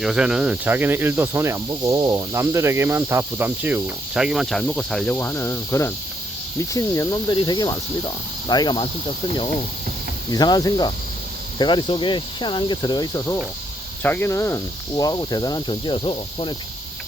요새는 자기네 일도 손해 안 보고 남들에게만 다 부담 지우고 자기만 잘 먹고 살려고 하는 그런 미친 년놈들이 되게 많습니다. 나이가 많든 적든요. 이상한 생각, 대가리 속에 희한한 게 들어가 있어서 자기는 우아하고 대단한 존재여서 손에, 피-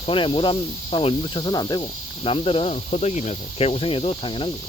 손에 물 한 방울 묻혀서는 안 되고 남들은 허덕이면서 개고생해도 당연한 거고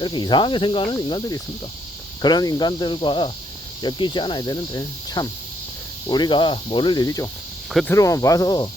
이렇게 이상하게 생각하는 인간들이 있습니다. 그런 인간들과 엮이지 않아야 되는데 참 우리가 모를 일이죠. 겉으로만 봐서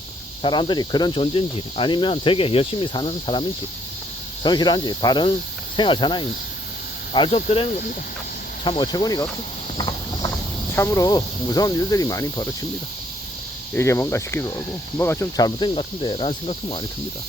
사람들이 그런 존재인지 아니면 되게 열심히 사는 사람인지 성실한지 바른 생활 전환인지 알 수 없더라는 겁니다. 참 어처구니가 없죠. 참으로 무서운 일들이 많이 벌어집니다. 이게 뭔가 싶기도 하고 뭐가 좀 잘못된 것 같은데 라는 생각도 많이 듭니다.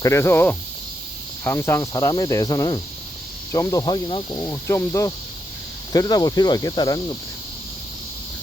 그래서 항상 사람에 대해서는 좀 더 확인하고 좀 더 들여다볼 필요가 있겠다라는 겁니다.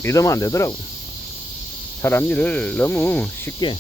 믿으면 안 되더라고요. 사람 일을 너무 쉽게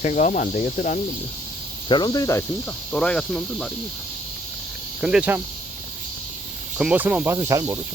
생각하면 안 되겠더라는 겁니다. 별놈들이 다 있습니다. 또라이 같은 놈들 말입니다. 근데 참, 그 모습만 봐서 잘 모르죠.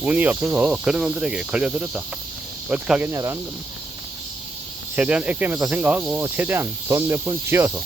운이 없어서 그런 놈들에게 걸려들었다. 어떻게 하겠냐라는 겁니다. 최대한 액땜했다 생각하고 최대한 돈 몇 푼 쥐어서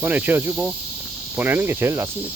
손에 쥐어주고 보내는 게 제일 낫습니다.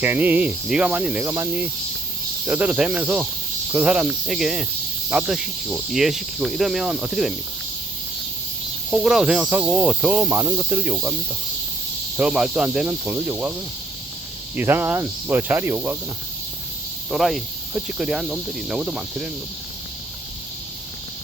괜히 네가 맞니 내가 맞니 떠들어 대면서 그 사람에게 납득시키고 이해시키고 이러면 어떻게 됩니까? 호구라고 생각하고 더 많은 것들을 요구합니다. 더 말도 안 되는 돈을 요구하거나 이상한 뭐 자리 요구하거나 또라이 헛짓거리한 놈들이 너무도 많더라는 겁니다.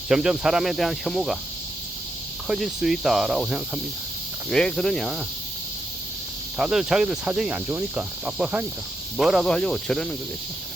점점 사람에 대한 혐오가 커질 수 있다라고 생각합니다. 왜 그러냐? 다들 자기들 사정이 안 좋으니까 빡빡하니까 뭐라도 하려고 저러는 거겠죠.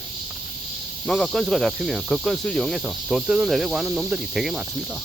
뭔가 건수가 잡히면 그 건수를 이용해서 돈 뜯어내려고 하는 놈들이 되게 많습니다.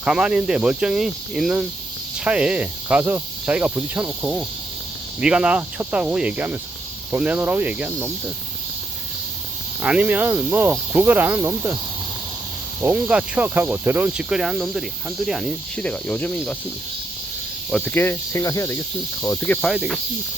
가만히 있는데 멀쩡히 있는 차에 가서 자기가 부딪혀 놓고 네가 나 쳤다고 얘기하면서 돈 내놓으라고 얘기하는 놈들 아니면 뭐 구걸하는 놈들 온갖 추악하고 더러운 짓거리 하는 놈들이 한둘이 아닌 시대가 요즘인 것 같습니다. 어떻게 생각해야 되겠습니까? 어떻게 봐야 되겠습니까?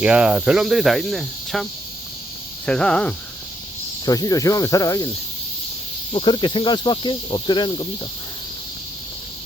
이야, 별놈들이 다 있네. 참, 세상 조심조심하며 살아가야겠네. 뭐 그렇게 생각할 수밖에 없더라는 겁니다.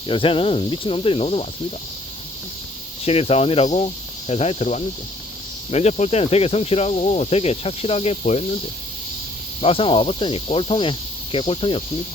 요새는 미친놈들이 너무 많습니다. 신입사원이라고 회사에 들어왔는데, 면접 볼 때는 되게 성실하고 되게 착실하게 보였는데, 막상 와봤더니 꼴통에 개꼴통이 없습니다.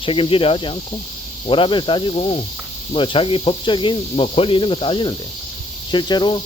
책임지려 하지 않고, 워라벨 따지고, 뭐 자기 법적인 뭐 권리 있는 거 따지는데, 실제로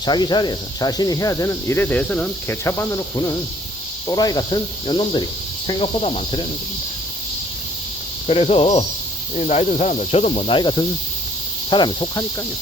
자기 자리에서 자신이 해야 되는 일에 대해서는 개차반으로 구는 또라이 같은 연놈들이 생각보다 많더라는 겁니다. 그래서 이 나이 든 사람들, 저도 뭐 나이 같은 사람에 속하니까요.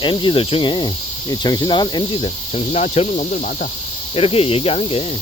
MG들 중에 이 정신 나간 MG들, 정신 나간 젊은 놈들 많다. 이렇게 얘기하는 게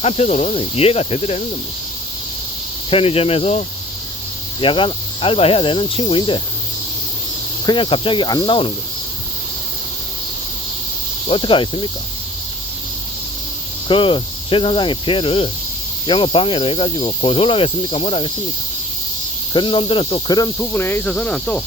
한편으로는 이해가 되더라는 겁니다. 편의점에서 야간 알바 해야 되는 친구인데 그냥 갑자기 안 나오는 거. 어떻게 하겠습니까? 그 재산상의 피해를 영업 방해로 해가지고 고소를 하겠습니까? 뭘 하겠습니까? 그런 놈들은 또 그런 부분에 있어서는 또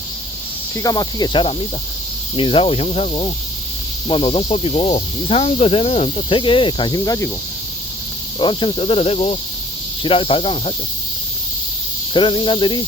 기가 막히게 잘 압니다. 민사고 형사고 뭐 노동법이고 이상한 것에는 또 되게 관심 가지고 엄청 떠들어대고 지랄 발광을 하죠. 그런 인간들이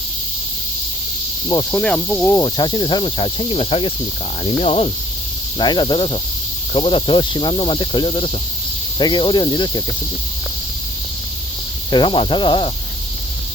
뭐 손해 안 보고 자신의 삶을 잘 챙기며 살겠습니까? 아니면 나이가 들어서 그보다 더 심한 놈한테 걸려들어서 되게 어려운 일을 겪겠습니까? 세상 만사가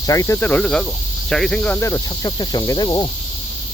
자기 뜻대로 흘러가고 자기 생각한 대로 착착착 전개되고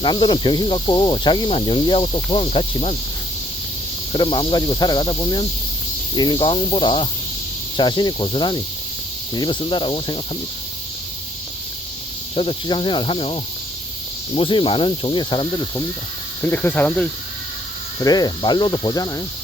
남들은 병신 같고 자기만 연기하고 또 그건 같지만 그런 마음 가지고 살아가다 보면 인광보라 자신이 고스란히 뒤집어 쓴다라고 생각합니다. 저도 직장생활 하며 모습이 많은 종류의 사람들을 봅니다. 근데 그 사람들, 그래, 말로도 보잖아요.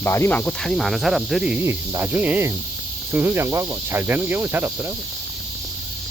말이 많고 탈이 많은 사람들이 나중에 승승장구하고 잘 되는 경우는 잘 없더라고요.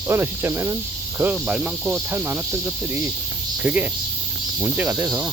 어느 시점에는 그 말 많고 탈 많았던 것들이 그게 문제가 돼서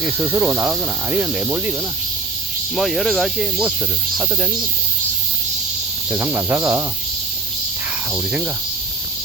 이 스스로 나가거나 아니면 내몰리거나 뭐 여러 가지의 무엇들을 하더라는 겁니다. 세상 만사가 다 우리 생각,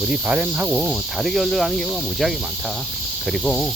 우리 바램하고 다르게 흘러가는 경우가 무지하게 많다. 그리고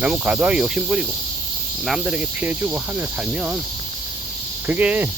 너무 과도하게 욕심부리고 남들에게 피해주고 하며 살면 그게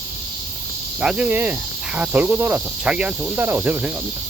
나중에 다다 돌고 돌아서 자기한테 온다라고 저는 생각합니다.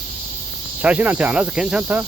자신한테 안 와서 괜찮다?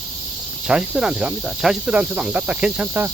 자식들한테 갑니다. 자식들한테도 안 갔다 괜찮다?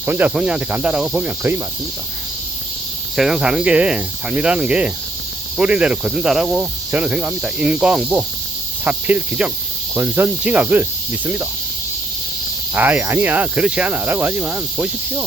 손자, 손녀한테 간다라고 보면 거의 맞습니다. 세상 사는 게, 삶이라는 게 뿌린 대로 거둔다라고 저는 생각합니다. 인과응보, 사필기정, 권선징악을 믿습니다. 아이, 아니야. 그렇지 않아. 라고 하지만 보십시오.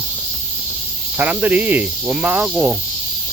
사람들이 원망하고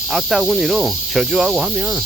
악다구니로 저주하고 하면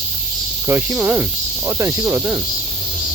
그 힘은 어떤 식으로든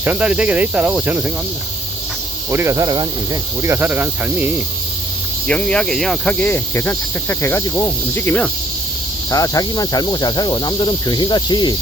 전달이 되게 돼 있다라고 저는 생각합니다. 우리가 살아간 인생, 우리가 살아간 삶이 영리하게, 영악하게 계산 착착착 해가지고 움직이면 다 자기만 잘 먹고 잘 살고 남들은 병신같이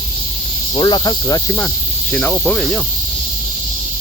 몰락할 것 같지만 지나고 보면요.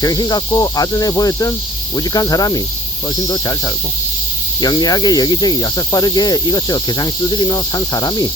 병신 같고 아둔해 보였던 우직한 사람이 훨씬 더 잘 살고 영리하게 여기저기 약삭 빠르게 이것저것 계산이 두드리며 산 사람이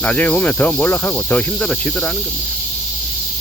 나중에 보면 더 몰락하고 더 힘들어지더라는 겁니다.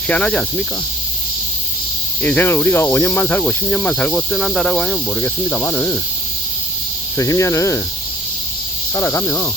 희한하지 않습니까? 인생을 우리가 5년만 살고 10년만 살고 떠난다라고 하면 모르겠습니다만은 수십 년을 살아가며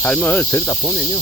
삶을 들여다 보면요.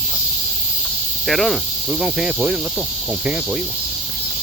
때로는 불공평해 보이는 것도 공평해 보이고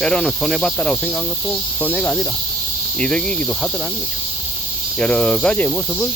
때로는 손해봤다라고 생각한 것도 손해가 아니라 이득이기도 하더라는 거죠. 여러 가지의 모습을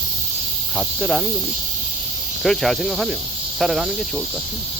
갖더라는 겁니다. 그걸 잘 생각하며 살아가는 게 좋을 것 같습니다.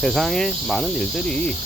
세상에 많은 일들이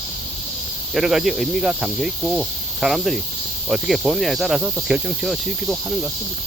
여러 가지 의미가 담겨 있고 사람들이 어떻게 보느냐에 따라서 또 결정 지어지기도 하는 것 같습니다.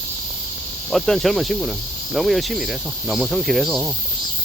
어떤 젊은 친구는 너무 열심히 일해서 너무 성실해서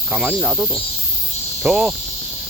가만히 놔둬도 더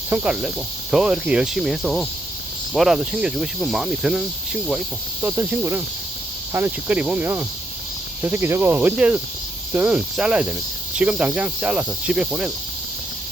성과를 내고 더 이렇게 열심히 해서 뭐라도 챙겨주고 싶은 마음이 드는 친구가 있고 또 어떤 친구는 하는 짓거리 보면 저 새끼 저거 언제든 잘라야 되는데 지금 당장 잘라서 집에 보내도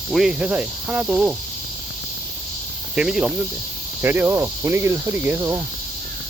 우리 회사에 하나도 데미지가 없는데 되려 분위기를 흐리게 해서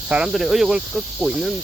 사람들의 의욕을 꺾고 있는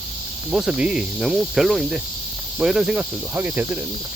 모습이 너무 별로인데 뭐 이런 생각들도 하게 되더라는 거.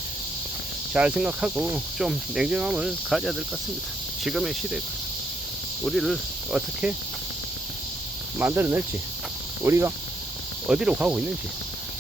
잘 생각하고 좀 냉정함을 가져야 될 것 같습니다. 지금의 시대가 우리를 어떻게 만들어낼지 우리가 어디로 가고 있는지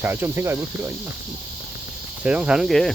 잘 좀 생각해 볼 필요가 있는 것 같습니다. 세상 사는 게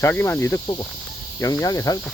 자기만 이득 보고 영리하게 살고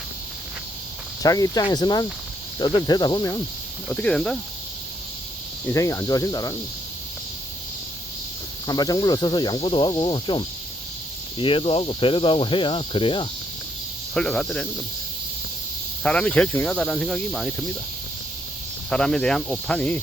자기 입장에서만 떠들대다 보면 어떻게 된다? 인생이 안 좋아진다라는 거. 한 발짝 물러서서 양보도 하고 좀 이해도 하고 배려도 하고 해야 그래야 흘러가더라는 겁니다. 사람이 제일 중요하다는 생각이 많이 듭니다. 사람에 대한 오판이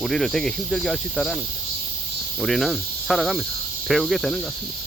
우리를 되게 힘들게 할 수 있다라는 거죠. 우리는 살아가면서 배우게 되는 것 같습니다.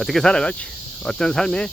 어떻게 살아갈지, 어떤 삶에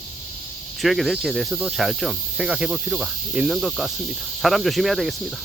취하게 될지에 대해서도 잘 좀 생각해 볼 필요가 있는 것 같습니다. 사람 조심해야 되겠습니다.